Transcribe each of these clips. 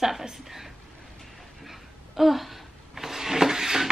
Så här får jag sitta.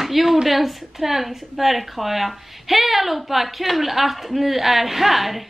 Jordens träningsverk har jag. Hej allihopa! Kul att ni är här.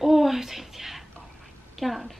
Åh, hur tänkte jag? Oh my god.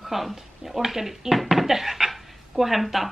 Skönt. Jag orkade inte gå och hämta.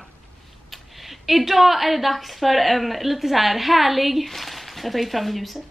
Idag är det dags för en lite så här härlig, jag har tagit fram ljuset.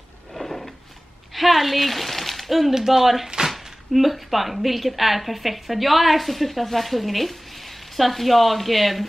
Härlig, underbar mukbang, vilket är perfekt för att jag är så fruktansvärt hungrig. Så att jag, eh,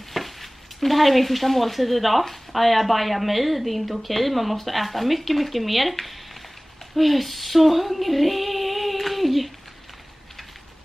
det här är min första måltid idag. Ajabaja mig, det är inte okej, man måste äta mycket, mycket mer. Och jag är så hungrig!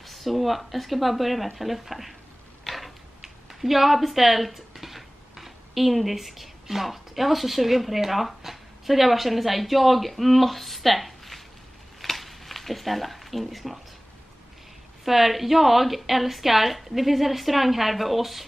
Så jag ska bara börja med att hälla upp här. Jag har beställt indisk mat. Jag var så sugen på det idag. Så att jag bara kände så här, jag måste beställa indisk mat. För jag älskar, det finns en restaurang här vid oss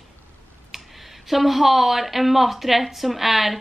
som har en maträtt som är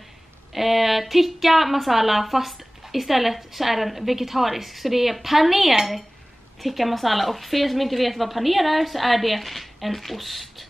eh, tikka masala fast istället så är den vegetarisk. Så det är paner tikka masala och för er som inte vet vad paner är så är det en ost.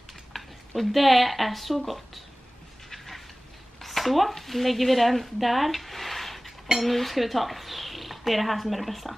Och det är så gott. Så, då lägger vi den där. Och nu ska vi ta, det är det här som är det bästa.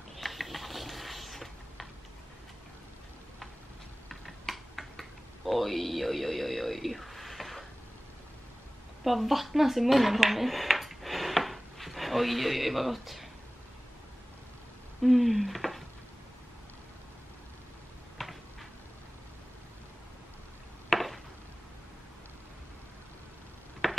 Oj, oj, oj, oj, oj. Bara vattnas i munnen på mig. Oj, oj, oj, vad gott. Mm.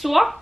Så.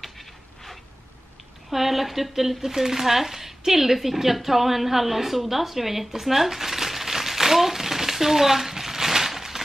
Har jag lagt upp det lite fint här. Till det fick jag ta en hallonsoda så det var jättesnällt. Och så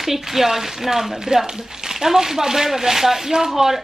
fick jag namnbröd. Jag måste bara börja med att berätta. Jag har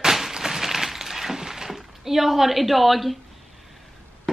jag har idag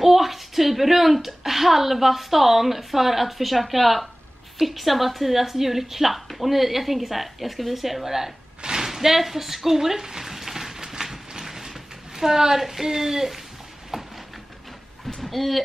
åkt typ runt halva stan för att försöka fixa Mattias julklapp. Och ni, jag tänker så här, jag ska visa er vad det är. Det är ett par skor för i, i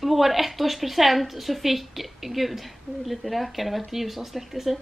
vår ettårspresent så fick, gud, det är lite rökare, det var ett ljus som släckte sig.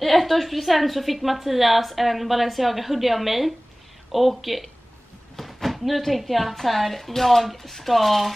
I ettårspresent så fick Mattias en Balenciaga hoodie av mig. Och nu tänkte jag att så här, jag ska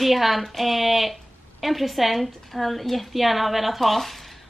ge han eh, en present han jättegärna har velat ha.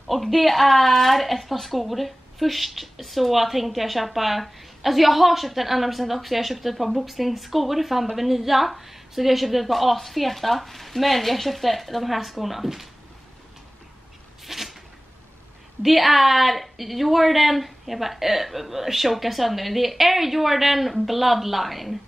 Och det är ett par skor. Först så tänkte jag köpa Alltså jag har köpt en annan present också, jag köpte ett par boxningsskor för han behöver nya. Så jag köpte ett par asfeta. Men jag köpte de här skorna. Det är Jordan, jag bara äh, chokar sönder. Det är Air Jordan Bloodline.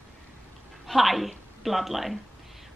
High Bloodline.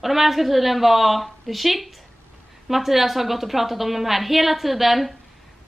Och de här ska tydligen vara the shit. Mattias har gått och pratat om de här hela tiden.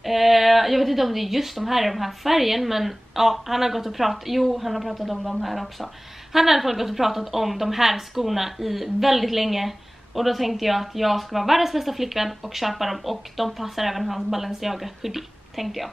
Eh, jag vet inte om det är just de här i de här färgen men ja, han har gått och pratat, jo han har pratat om de här också. Han har i alla fall gått och pratat om de här skorna i väldigt länge och då tänkte jag att jag ska vara världens bästa flickvän och köpa dem och de passar även hans Balenciaga hoodie, tänkte jag.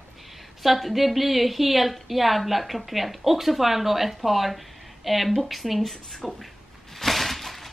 Så att det blir ju helt jävla klockrent. Och så får han då ett par eh, boxningsskor.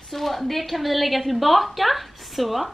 Så det kan vi lägga tillbaka, så.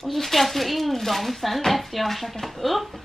Och så ska jag slå in dem sen efter jag har käkat upp.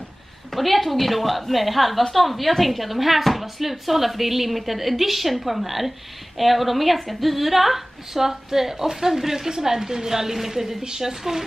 Och det tog ju då med halva stan. Jag tänkte att de här skulle vara slutsålda för det är limited edition på de här. Eh, och de är ganska dyra. Så att eh, oftast brukar sådana här dyra limited edition skor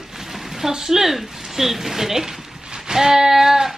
ta slut typ direkt. Eh,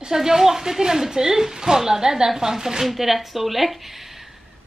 så att jag åkte till en butik, kollade, där fanns de inte i rätt storlek.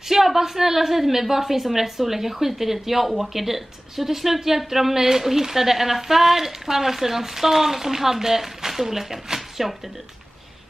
Så jag bara snälla säg till mig vart finns de rätt storlek, jag skiter dit, jag åker dit. Så till slut hjälpte de mig och hittade en affär på andra sidan stan som hade storleken. Så jag åkte dit.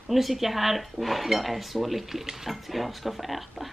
Och nu sitter jag här och jag är så lycklig att jag ska få äta.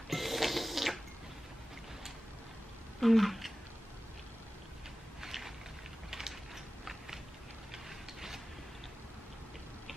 Mm.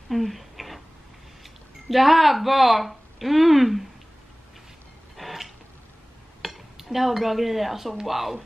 Mm. Det här var... Mm. Det här var bra grejer, alltså wow.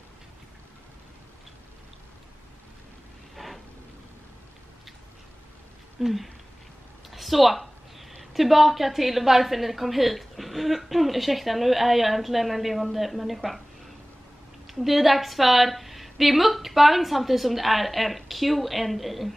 Mm. Så, tillbaka till varför ni kom hit. Ursäkta, nu är jag äntligen en levande människa. Det är dags för, det är mukbang samtidigt som det är en Q&A.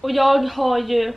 Och jag har ju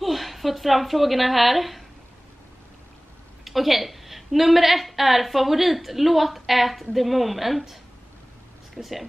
oh, fått fram frågorna här. Okej, okay nummer ett är favoritlåt at the moment. Ska vi se.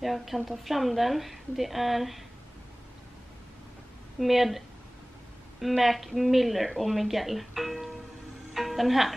Jag kan ta fram den. Det är med Mac Miller och Miguel. Den här.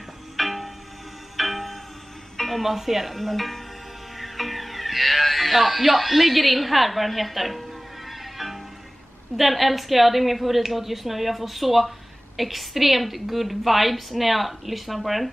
Om man ser den, men... Ja, jag lägger in här vad den heter. Den älskar jag, det är min favoritlåt just nu. Jag får så extremt good vibes när jag lyssnar på den.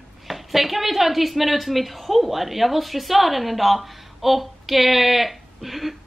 Sen kan vi ta en tyst minut för mitt hår. Jag var hos frisören idag och eh,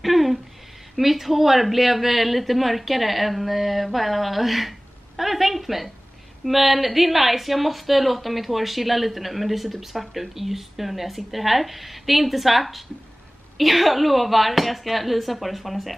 mitt hår blev eh, lite mörkare än eh, vad jag hade tänkt mig. Men det är nice, jag måste låta mitt hår chilla lite nu men det ser typ svart ut just nu när jag sitter här. Det är inte svart, jag lovar, jag ska lysa på det så får ni se.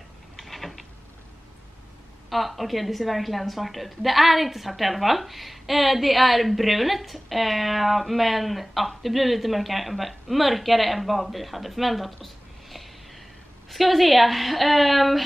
Ja okej okay, det ser verkligen svart ut. Det är inte svart i alla fall. Eh, det är brunt eh, men ja det blev lite mörkare, mörkare än vad vi hade förväntat oss. Ska vi se. Um,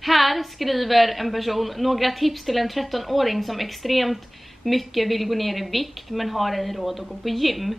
här skriver en person några tips till en 13-åring som extremt mycket vill gå ner i vikt men har ej råd att gå på gym.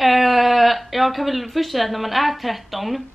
Uh, jag kan väl först säga att när man är 13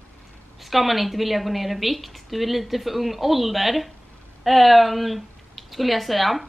ska man inte vilja gå ner i vikt. Du är lite för ung ålder. Um, skulle jag säga.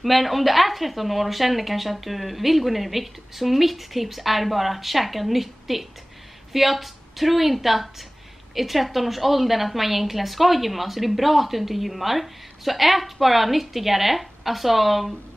Men om du är 13 år och känner kanske att du vill gå ner i vikt så mitt tips är bara att käka nyttigt. För jag tror inte att i 13-årsåldern att man egentligen ska gymma så det är bra att du inte gymmar. Så ät bara nyttigare, alltså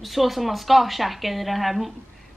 så som man ska käka i den här,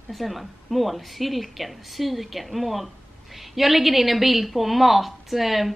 vad säger man, målcirkeln, cykeln, mål. Jag lägger in en bild på mat, eh,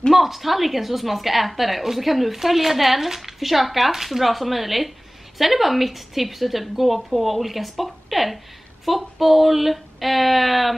mattallriken så som man ska äta det och så kan du följa den, försöka så bra som möjligt. Sen är det bara mitt tips att typ gå på olika sporter. Fotboll, eh,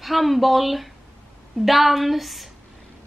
handboll, dans,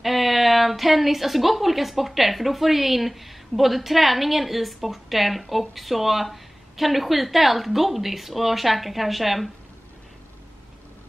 eh, tennis, alltså gå på olika sporter för då får du ju in både träningen i sporten och så kan du skita i allt godis och käka kanske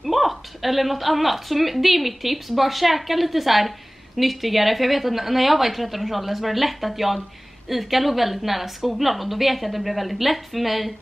mat eller något annat. Så det är mitt tips, bara käka lite så här nyttigare för jag vet att när jag var i 13-årsåldern så var det lätt att jag ICA låg väldigt nära skolan och då vet jag att det blev väldigt lätt för mig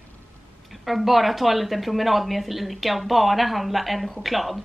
att bara ta en liten promenad ner till ICA och bara handla en choklad.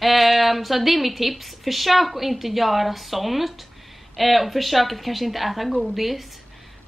Um, så det är mitt tips. Försök att inte göra sånt. Uh, och försök att kanske inte äta godis.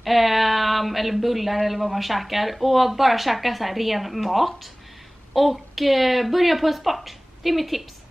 Um, eller bullar eller vad man käkar. Och bara käka så här ren mat. Och eh, börja på en sport. Det är mitt tips.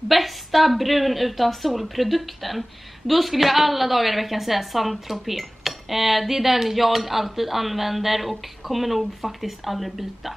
Bästa brun utan solprodukten. Då skulle jag alla dagar i veckan säga Saint-Tropez. Eh, det är den jag alltid använder och kommer nog faktiskt aldrig byta.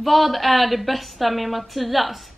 Vad är det bästa med Mattias?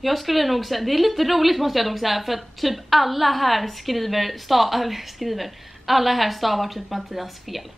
Jag skulle nog säga, det är lite roligt måste jag nog säga för att typ alla här skriver, stav, eller skriver, alla här stavar typ Mattias fel.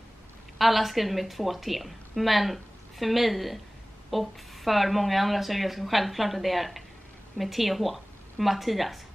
Alla skriver med två t. Men för mig och för många andra så är det ganska självklart att det är med TH. Mattias.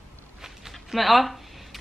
Men ja,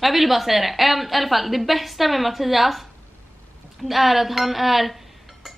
jag ville bara säga det. Um, I alla fall, det bästa med Mattias det är att han är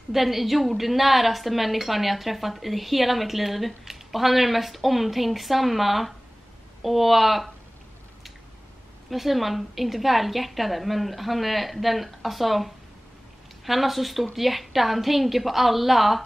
den jordnäraste människan jag träffat i hela mitt liv. Och han är den mest omtänksamma och vad säger man, inte välhjärtade men han är den, alltså han har så stort hjärta, han tänker på alla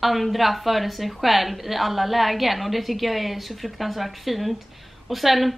andra före sig själv i alla lägen och det tycker jag är så fruktansvärt fint. Och sen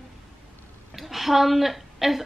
han,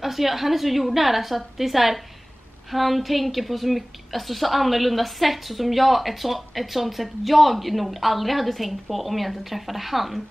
alltså han är så jordnära så att det är så här, han tänker på så mycket, alltså så annorlunda sätt så som jag, ett, så, ett sånt sätt jag nog aldrig hade tänkt på om jag inte träffade han.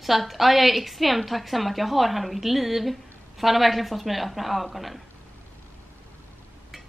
Så att ja, jag är extremt tacksam att jag har han i mitt liv för han har verkligen fått mig att öppna ögonen.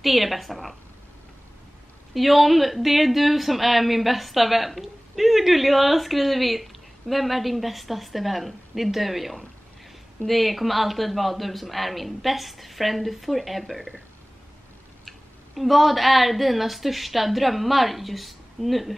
Det är det bästa med honom. John, det är du som är min bästa vän. Det är så gulligt, han har skrivit. Vem är din bästaste vän? Det är du John. Det kommer alltid vara du som är min best friend forever. Vad är dina största drömmar just nu?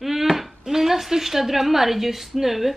Mm, mina största drömmar just nu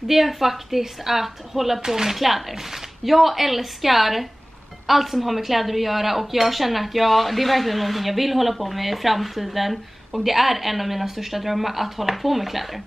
det är faktiskt att hålla på med kläder. Jag älskar allt som har med kläder att göra och jag känner att jag, det är verkligen någonting jag vill hålla på med i framtiden och det är en av mina största drömmar att hålla på med kläder.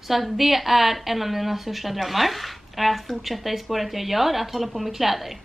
Så att det är en av mina största drömmar, att fortsätta i spåret jag gör, att hålla på med kläder.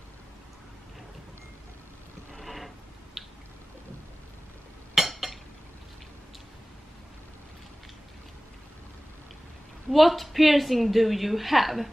What piercing do you have?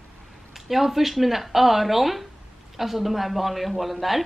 Jag har först mina öron, alltså de här vanliga hålen där.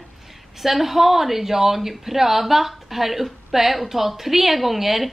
Sen har jag prövat här uppe och ta tre gånger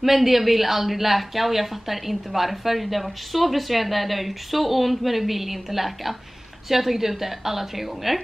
men det vill aldrig läka och jag fattar inte varför. Det har varit så frustrerande, det har gjort så ont men det vill inte läka. Så jag har tagit ut det alla tre gånger.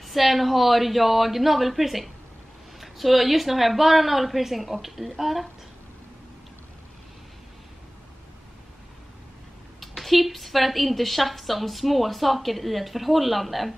Sen har jag navelpiercing. Så just nu har jag bara navelpiercing och i örat. Tips för att inte tjafsa om små saker i ett förhållande.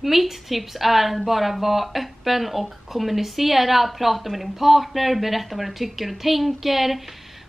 Mitt tips är att bara vara öppen och kommunicera, prata med din partner, berätta vad du tycker och tänker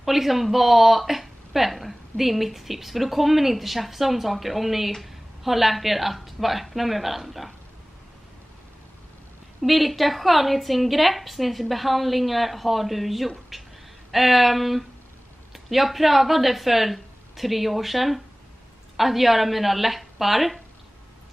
och liksom vara öppen. Det är mitt tips för då kommer ni inte tjafsa om saker om ni har lärt er att vara öppna med varandra. Vilka skönhetsingrepp, behandlingar har du gjort? Um, jag prövade för tre år sedan att göra mina läppar.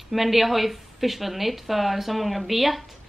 Men det har ju försvunnit för som många vet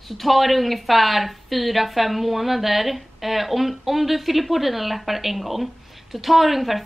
så tar det ungefär 4-5 månader. Eh, om, om du fyller på dina läppar en gång så tar det ungefär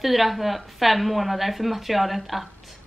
4-5 månader för materialet att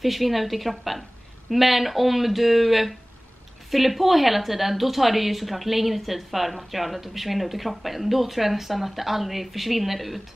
försvinna ut i kroppen. Men om du fyller på hela tiden då tar det ju såklart längre tid för materialet att försvinna ut i kroppen. Då tror jag nästan att det aldrig försvinner ut.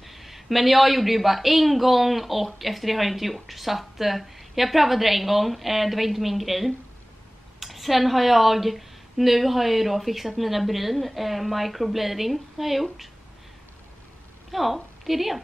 Men jag gjorde ju bara en gång och efter det har jag inte gjort. Så att eh, jag prövade det en gång, eh, det var inte min grej. Sen har jag, nu har jag ju då fixat mina bryn, eh, microblading har jag gjort. Ja, det är det.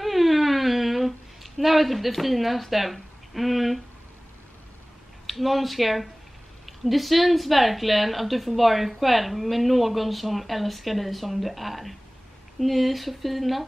Mm, det här var typ det finaste. Mm. Någon skrev det syns verkligen att du får vara dig själv med någon som älskar dig som du är. Ni är så fina.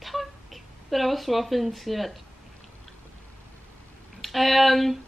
Tack! Det där var så fint skrivet. Um, ehm,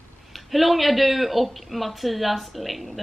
hur lång är du och Mattias längd?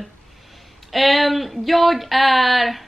Um, jag är...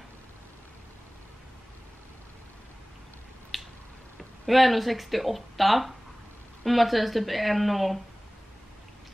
Jag är nog 68 och Mattias typ 1,86,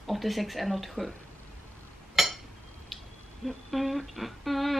1,87. Mm, mm, mm. mm.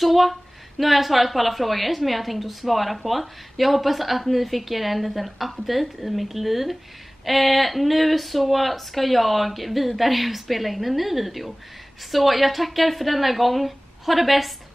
Så, nu har jag svarat på alla frågor som jag har tänkt att svara på. Jag hoppas att ni fick er en liten update i mitt liv. Eh, nu så ska jag vidare och spela in en ny video. Så jag tackar för denna gång. Ha det bäst!